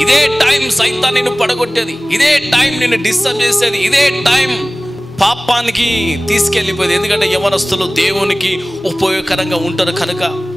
ఇదే టైం సైతాన్ని నిన్ను పడగొట్టేది. ఇదే టైం నిన్ను డిస్టర్బ్ చేసేది. ఇదే టైం పాపానికి తీసుకెళ్ళిపోయేది. ఎందుకంటే యవనస్తులు దేవునికి ఉపయోగకరంగా ఉంటారు కనుక.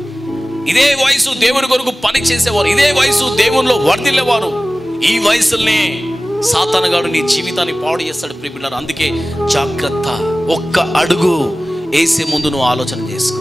ఇదే వయసు దేవుని కొరకు పని చేసేవారు. ఇదే వయసు దేవునిలో వర్ధిల్లేవారు. ఈ వయసుల్నే సాతానగాడు నీ జీవితాన్ని పాడు చేస్తాడు ప్రిపిల్లర్ అందుకే జాగ్రత్త. ఒక్క అడుగు వేసే ముందు నువ్వు ఆలోచన చేసుకో.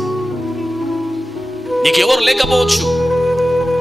నీకెవరు లేకపోవచ్చు.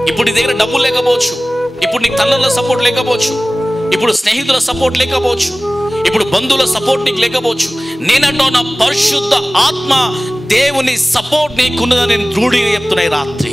ఇప్పుడు నీ దగ్గర డబ్బులు లేకపోవచ్చు. ఇప్పుడు నీకు తల్లుల సపోర్ట్ లేకపోవచ్చు. ఇప్పుడు స్నేహితుల సపోర్ట్ లేకపోవచ్చు. ఇప్పుడు బంధువుల సపోర్ట్ నీకు లేకపోవచ్చు. నేనంటో నా పరిశుద్ధ ఆత్మ దేవుని సపోర్ట్ నీకున్నదని నేను దృఢంగా చెప్తున్నాయి రాత్రి.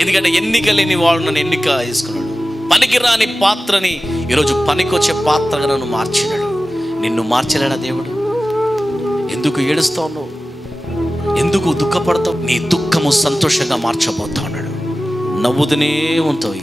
ఎందుకంటే ఎన్నిక లేని వాడు నన్ను ఎన్నిక వేసుకున్నాడు పనికిరాని పాత్రని ఈరోజు పనికొచ్చే పాత్రగా నన్ను మార్చినాడు. నిన్ను మార్చలేడా దేవుడు? ఎందుకు ఏడుస్తావు నువ్వు ఎందుకు దుఃఖపడతావు? నీ దుఃఖము సంతోషంగా మార్చబోతా ఉన్నాడు. నవ్వుతూనే ఉంటావు.